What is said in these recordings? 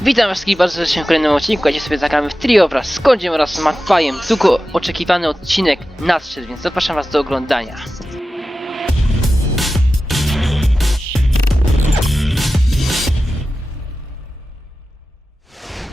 Witam wszystkich bardzo serdecznie w kolejnym odcinku, gdzie sobie zagramy w trio wraz z Kondziem oraz Matpajem. Długo oczekiwany odcinek nadszedł, więc zapraszam was do oglądania.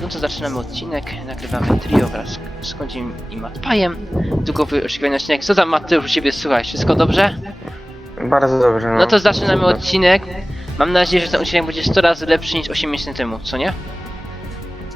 No to zaczynamy odcinek, nagrywamy trio wraz z Kondziem i Matpajem. Długo oczekiwany odcinek. Co tam Mateusz u ciebie słychać? Wszystko dobrze? Bardzo dobrze. No, No to zaczynamy odcinek. Mam nadzieję, że ten odcinek będzie 100 razy lepszy niż 8 miesięcy temu, co nie?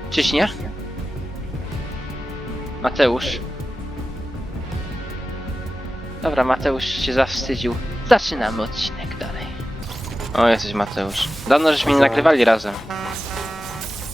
Czyś nie? Mateusz. Dobra, Mateusz się zawstydził. Zaczynamy odcinek dalej. O, jesteś Mateusz. Dawno żeśmy nie nagrywali razem.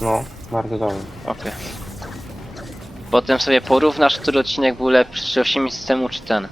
No, bardzo dobrze. Okej. Potem sobie porównasz, który odcinek był lepszy, czy 8 miesięcy temu, czy ten.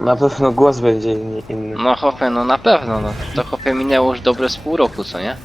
Na pewno głos będzie inny. inny. No hopie, no na pewno, no. To hopie minęło już dobre z pół roku, co nie?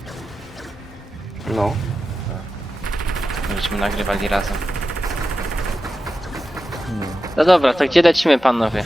No. Żeśmy nagrywali razem. No dobra, to gdzie lecimy panowie?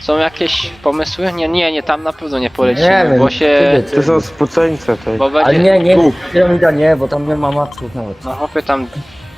Są jakieś pomysły? Nie, nie, nie, tam na pewno nie polecimy, Nie wiem, bo się... ty- To są spuceńce tej. Bo Ale będzie... nie, nie, piramida nie, bo tam nie ma maców nawet. No hopie, tam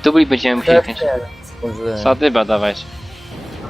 dubli będziemy musieli kręcić. Może... Sadyba dawać.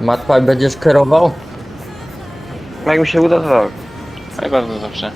Matpaj będziesz kierował? Jak mi się uda, to tak. Ale bardzo dobrze.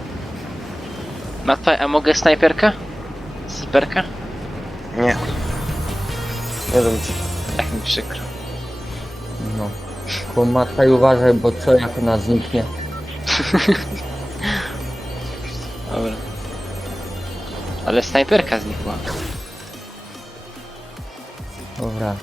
Mataj, a mogę snajperkę? Snajperkę? Nie. Nie wiem ci. Tak mi przykro. No. Bo Matpaj uważaj, bo co jak ona zniknie? Dobra. Ale snajperka znikła. Dobra.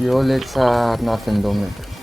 I oleca na ten domek.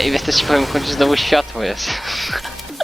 Ej, wiesz co ci powiem, kończy znowu światło jest.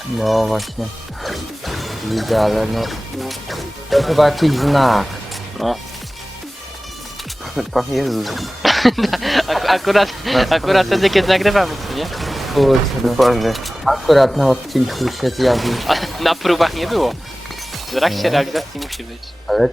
No właśnie. Widzę, ale no... To chyba jakiś znak. No. Pan Jezus. Ak akurat, akurat wtedy kiedy nagrywamy, co nie? Kurczę, no. Dokładnie. Akurat na odcinku się zjawił. A na próbach nie było. W trakcie Nie. realizacji musi być. Ale...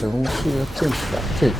To musi o czymś świadczyć.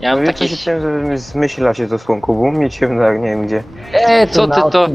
Ja No mam ja takie... takie... chciałem, żeby mi zmyśla się to słonko, bo u mnie ciemno jak nie wiem gdzie. E, Co ty to-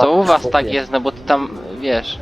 To u was tak jest, no bo ty tam, wiesz...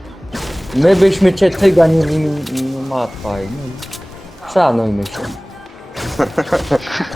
My byśmy cię tyganili, no matwaj. No. Szanujmy się.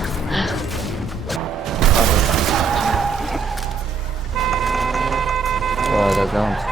O, elegancko.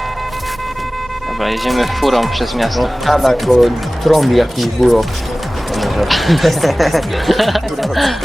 Dobra, jedziemy furą przez miasto. No siadaj, bo trąbi jakiś. No, może.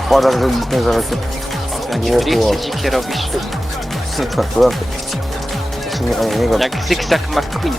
Ładam, że nie było, drifty było. dzikie robisz. To sumie o niego. Jak zygzak McQueen.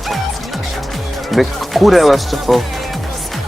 By kurę łaszczepał.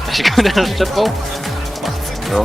Ja się go szczepą? No.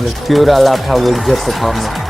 Ale Pióra latały gdzie popamy.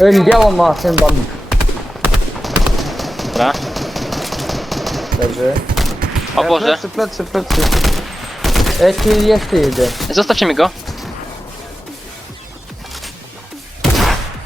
Ej, biało ma ten bambik. Dobra. Dobrze. O Boże. Plecy, plecy, plecy. Ej, tu jeszcze jeden. Zostawcie mi go.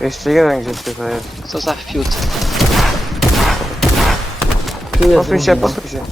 Jeszcze jeden gdzieś tutaj jest. Co za fiut. Tu jest Posuń się, drugi. posuń się.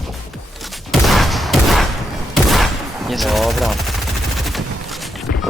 Jezu. Dobra.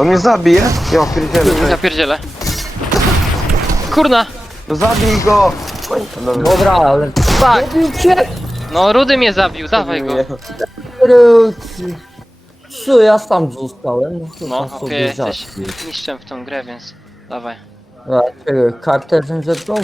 On mnie zabije? Ja pierdzielę. Ja pierdzielę. Kurna! No zabij go! Oj, Dobra. Dobra, ale... Tak! Zabił cię! No Rudy mnie zabił, dawaj go. Rudy. Co, ja sam zostałem? No, No, tam okej, sobie jesteś żartuję. mistrzem w tą grę, więc dawaj. Dobra, czekaj, Kartę żem zepnął?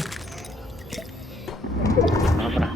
Dobra.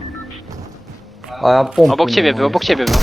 A ja pompy Obok nie ciebie mam. był, obok ciebie był.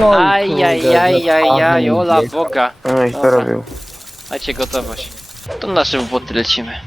No i Aj, kurde, aj, aj, aj, aj, wypadłem ola gdzieś. boga. Oj, Dobra. to robił. Dajcie gotowość. To nasze boty lecimy.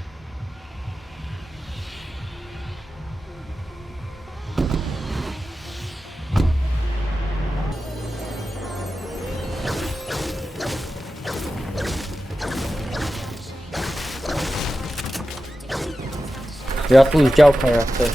Ja tu z działka jak też.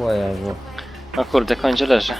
O Jezu. O kurde, kończy leży.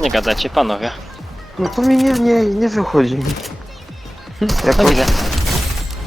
Nie gadajcie, panowie. No to mi nie, nie, nie wychodzi. Jak No on, widzę.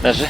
Leży.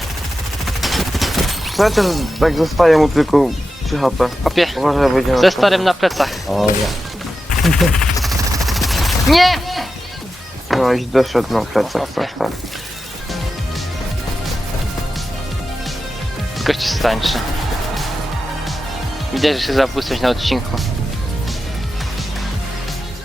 też tak zostaje mu tylko 3 HP. Kopie. Uważaj, będzie na Ze starym na plecach. O ja. Nie! No i doszedł na plecach, tak, tak. Gość stańczy. Widać, że się zabłysnąć na odcinku.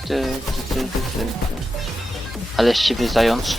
Ty, ty, ty, ty, ty. Ale z ciebie zając.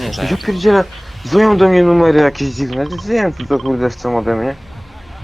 Nie Ja zając. pierdzielę, dzwonią do mnie numery jakieś dziwne, nie wiem co to kurde chcą ode mnie.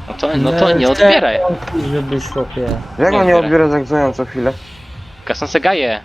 No to, no to nie odbieraj. Żeby chłopie. Jak Nie on nie odbieraj. odbiera, jak dzwonią co chwilę? Kasące gaje.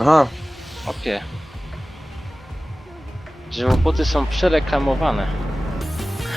Aha, Opie. Żywopłoty są przereklamowane.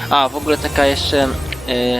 A, w ogóle taka jeszcze y,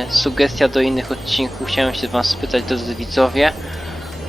sugestia do innych odcinków. Chciałem się was spytać, drodzy widzowie,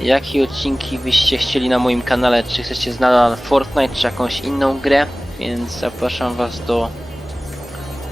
jakie odcinki byście chcieli na moim kanale? Czy chcecie znaleźć Fortnite, czy jakąś inną grę? Więc zapraszam was do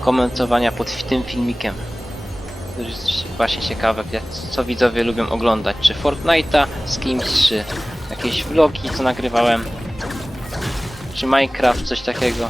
komentowania pod tym filmikiem. To jest właśnie ciekawe, co widzowie lubią oglądać. Czy Fortnite'a z kimś, czy jakieś vlogi, co nagrywałem. Czy Minecraft, coś takiego.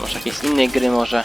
Może jakieś innej gry może.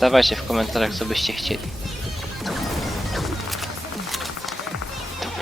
Dawajcie w komentarzach, co byście chcieli.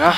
Dobra.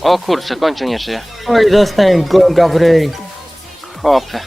O kurczę, końcu nie żyje. Oj, dostałem gonga w ryj. Hopy.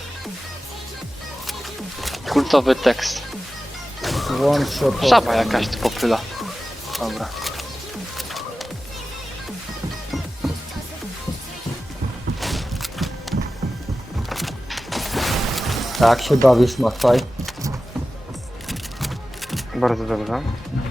Kultowy tekst. Żaba jakaś tu popyla. Dobra. Tak się bawisz, Machaj? bardzo dobrze.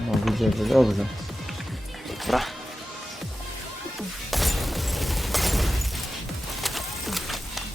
No widzę, że dobrze.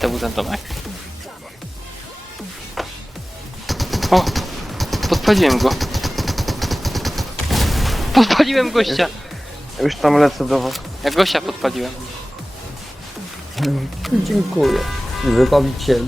To był ten domek? O! Podpaliłem go. Podpaliłem gościa! Już tam lecę do was. Ja gościa podpaliłem. Dziękuję. Wybawicielu.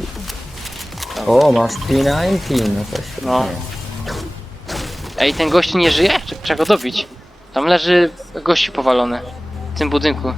O, masz P19, no to świetnie. No. Ej, ten gościu nie żyje? Czy trzeba go dobić? Tam leży gościu powalony. W tym budynku.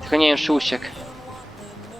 Tylko nie wiem, czy uciekł.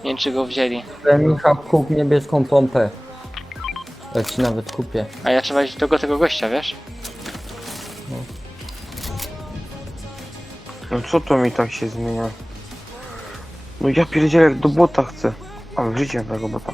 Nie wiem, czy go wzięli. Ale Michał, kup niebieską pompę. Ja ci nawet kupię. A ja trzeba iść do go- tego gościa, wiesz? No co to mi tak się zmienia? No ja pierdzielę jak do bota chcę. A wrzuciłem tego bota.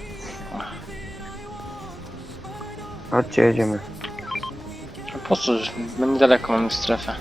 Chodźcie, jedziemy. Po co już? My niedaleko mamy strefę.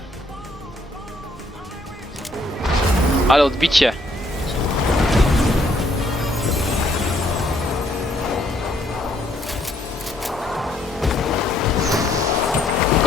Ale odbicie!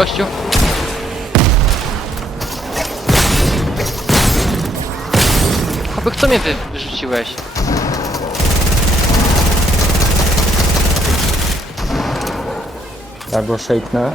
Gościu! Aby kto mnie wy wyrzuciłeś? Ja go szejknę.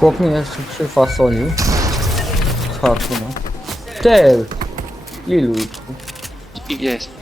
Chłop mnie jeszcze przyfasolił. Z chatu, no. Ty! Ilu? I jest.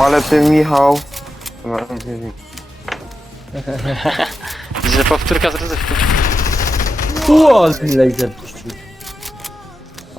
Ale ty Michał. No, nie wiem. Że powtórka z rozrywki. Ło, laser puścił.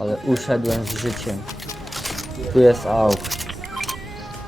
Ale uszedłem z życiem. Tu jest auk.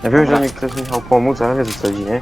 Ja wiem, Dobra. że mi ktoś Michał pomóc, ale wiesz o co chodzi, nie?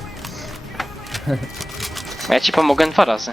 A ja ci pomogę dwa razy.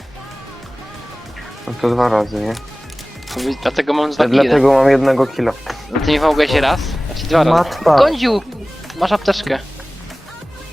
No to dwa razy, nie? Dlatego mam dwa Ja kile. dlatego mam jednego killa. No ty mi pomogłeś raz, a ci dwa razy. Matwa. Kądziu! Masz apteczkę.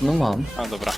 No mam. A dobra.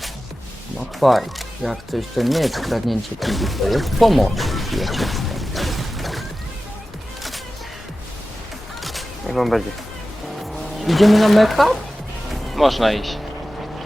Matwaj. Jak coś to nie jest kradnięcie kibi, to jest pomoc. Wiecie. Niech on będzie. Idziemy na meka? Można iść.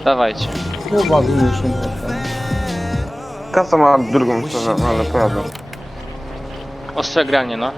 Dawajcie. No bawimy się meka. Kasa ma drugą stronę, no ale pojadę. Ostre granie, no.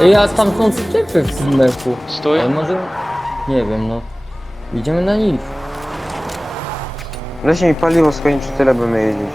Ej, a tam są typy w tym meku. Stój. Ale może... Nie wiem, no. Idziemy na nich. Leśnie mi paliwo skończy, tyle będę jeździć.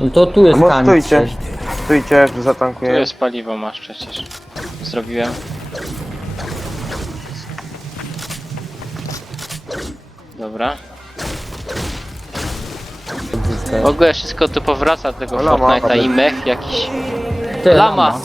No to tu jest A może kanik stójcie. Stójcie, Tu zatankuję. jest paliwo, masz przecież. Zrobiłem. Dobra. W ogóle wszystko tu powraca do tego Lama, Fortnite'a i mech jakiś. Ty, Lama!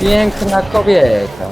Piękna kobieta.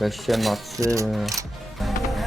Weźcie macy.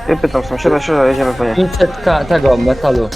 Ja pytam sąsiada, siada, jedziemy po nie. 500 ka- tego metalu.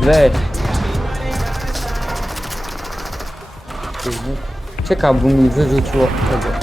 Weź. Ciekaw, bo mi wyrzuciło tego.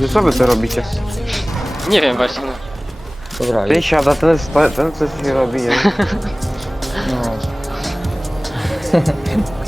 Że co wy to robicie? Nie wiem właśnie. No. Dobra, Ten jest. siada, ten, ten coś się robi, nie? No.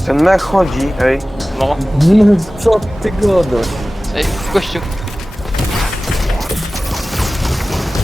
Ten mech chodzi, ej. no. Co ty godasz? Ej, gościu.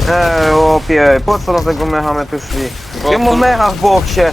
Eee, łopie, po co na tego mecha my tu szli? Bo- Ja mu mecha w boksie!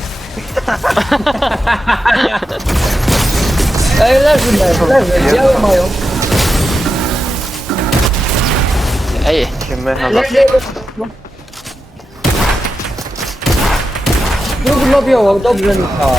Ej, leży, leży, leży, białe mają. Ej, Się mecha za... Leży. Trudno biało, dobrze Michał.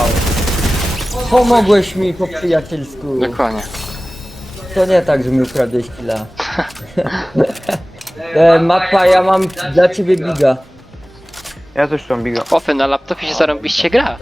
Pomogłeś mi po przyjacielsku. dokładnie. To nie tak, że mi ukradłeś killa. e, mapa, ja mam dla ciebie biga. Ja też tam biga. Chłopy, na laptopie się zarąbiście gra.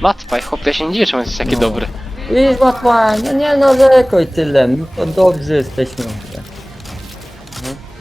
Matpaj, chłopie, się nie dziwię, czemu jest taki No. dobry. I mapa, nie, nie narzekaj tyle, my to dobrzy jesteśmy.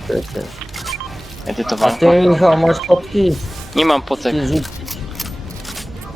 Przecież. A Edytowanko. ty Michał masz kopki? Nie mam potek. Ty rzucić.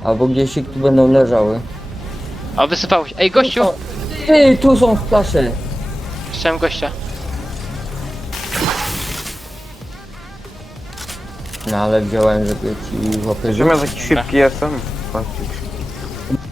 Albo gdzieś ich tu będą leżały. A wysypałeś. Ej, gościu! Ty, tu są flasze. Chciałem gościa. No ale wziąłem, żeby ci Że ja taki szybki jestem.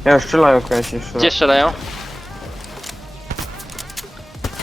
Ja już strzelają koniecznie jeszcze. Gdzie strzelają?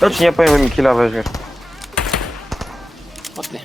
To ci nie powiem, że mi killa weźmiesz. O ty.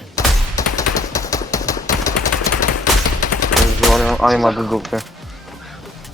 A nie ma do dupy.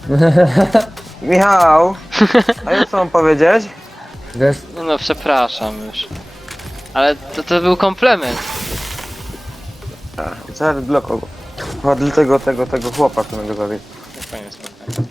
Michał! A ja co mam powiedzieć? Wiesz, No, no przepraszam już. Ale to, to był komplement. Zaraz dla kogo? Chyba dla tego, tego, tego chłopa, którego zabił. Spokojnie, spokojnie.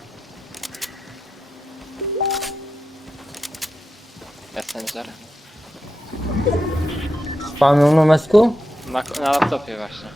Messenger. spamią na mesku? Na, na laptopie właśnie.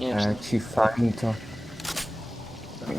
Nie wiem, E, ci fani to.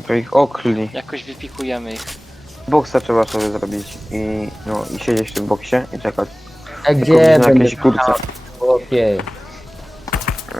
To ich okli. czy jakoś wypikujemy ich. Boksa trzeba sobie zrobić i no i siedzieć w tym boksie i czekać. E, Tylko gdzie na będę jakiejś kurce. Okej.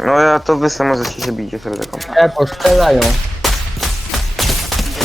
No ja to wy samo możecie się bicie sobie taką. E, postrzelają.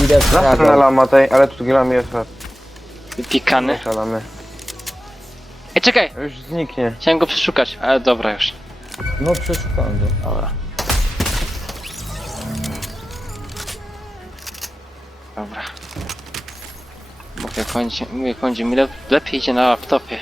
Idę w Zawsze na prawo. lama tej, ale tu gramy jest raz. Wypikany. Strzelamy. Ej, czekaj! Już zniknie. Chciałem go przeszukać, ale dobra już. No przeszukam go. Dobra. Dobra. Mówię kończy, mówię kończy, mi lep, lepiej idzie na laptopie.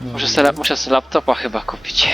Muszę sobie, muszę sobie laptopa chyba kupić.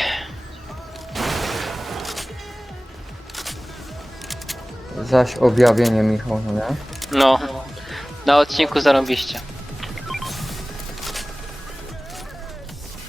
Zaś objawienie Michał, no nie? No, na odcinku zarąbiście.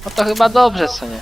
No to chyba dobrze, co nie?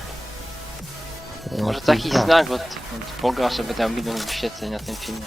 Może taki tak. znak od, od Boga, żeby tam milion wyświetleń na tym filmie.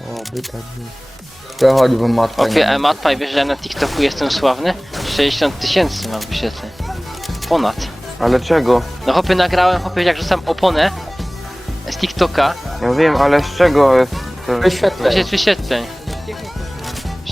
O, by tak było. Przechodź, bo matka Opie, nie e, Matpaj, wiesz, że ja na TikToku jestem sławny? 60 tysięcy mam wyświetleń. Ponad. Ale czego? No hopy nagrałem, hopy jak rzucam oponę z TikToka, Ja wiem, ale z czego jest to? Wyświetleń. 10 wyświetleń.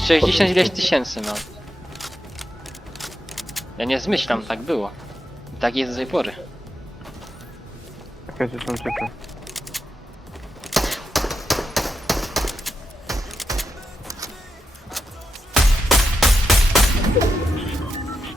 60 ileś tysięcy mam. Ja nie zmyślam, tak było. I Tak jest do tej pory. Jakie tu są czeka?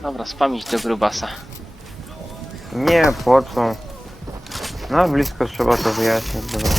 Dobra, spamić do grubasa. Nie, po co? Na blisko trzeba to wyjaśnić. Dobra.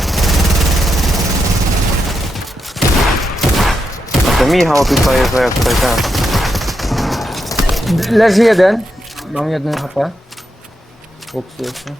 A to Michał tutaj jest, a ja tutaj ten. Leży jeden. Mam jeden HP. Boksuję się.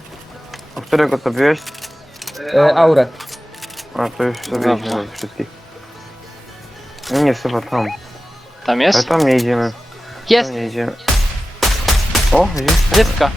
A którego to byłeś? E, aurę. A to już sobie idziemy do wszystkich. No nie, chyba tam. Tam Ale jest? tam nie idziemy. Jest! Tam nie idziemy. O, widzisz? Rybka!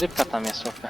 Rybka tam jest, łapę.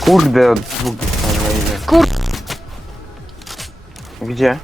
Kurde, od dwóch dostałem na ile. Kur- Gdzie?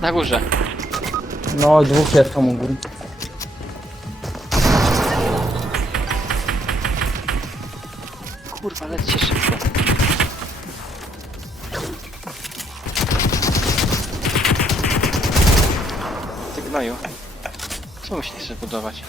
Na górze. No, dwóch jest tam u góry. Kurwa, lećcie szybko. Budować?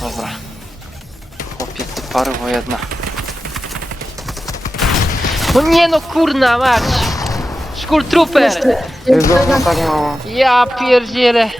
Dobra. Chłopie, ty paruwo jedna. No nie no kurna mać! Skull Trooper! Jest znowu tak mało. Ja pierdzielę!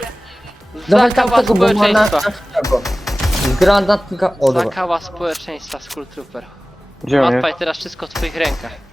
Dawaj Zakała tam tego, bo ma na, społeczeństwa. granatnika. O, dobra. Zakała społeczeństwa Skull Trooper. Gdzie on jest? Odpaj teraz wszystko w twoich rękach.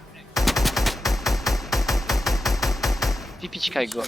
Wypićkaj go.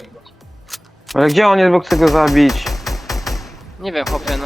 Ale gdzie on jest, bo chcę go zabić? Nie wiem chłopie, no.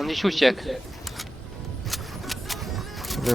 On gdzieś uciekł.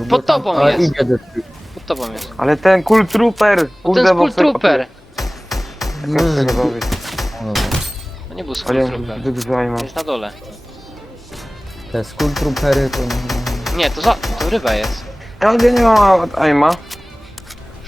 Pod tobą a, jest. Idzie do drzwi. Pod tobą jest. Ale ten Cool Trooper! O, ten bo Skull chcę- Trooper! Chcę go zabić. O, dobra. To nie był Skull Ale Trooper. Jest na dole. Te skull troopery to... Nie, to za... to ryba jest. Ja nie nie mam od aima.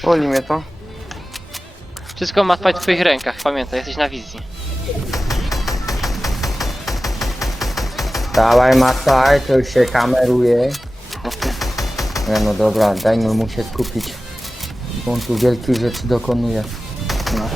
Boli mnie to. Wszystko ma w twoich rękach, pamiętaj, jesteś na wizji. Dawaj Mataj, to już się kameruje. Nie no dobra, dajmy mu się skupić. Bo on tu wielkich rzeczy dokonuje. No.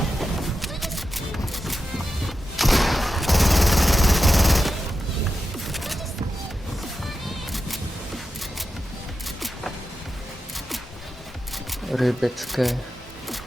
Rybeczkę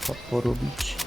po- porobić.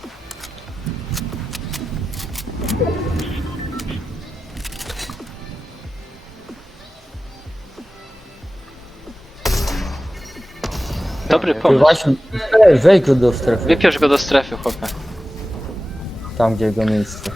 Dobry pomysł. właśnie, ej, weź go do strefy, Wypiąż go do strefy, chłopie. tam gdzie jego miejsce.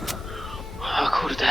O kurde.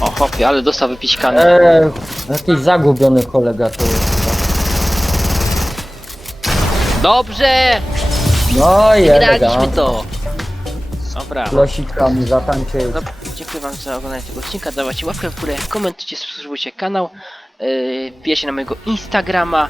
O chłopie, ale dostał wypićkany. Eee, jakiś zagubiony kolega to jest. Dobrze! No i Graliśmy elegancko. to! Dobra. Losiczkami zatańczyć. Dobra, dziękuję wam za oglądanie tego odcinka, dawajcie łapkę w górę, komentujcie, subskrybujcie kanał, yy, wbijajcie na mojego Instagrama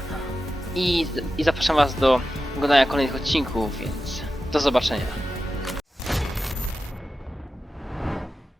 i, i zapraszam was do oglądania kolejnych odcinków, więc do zobaczenia.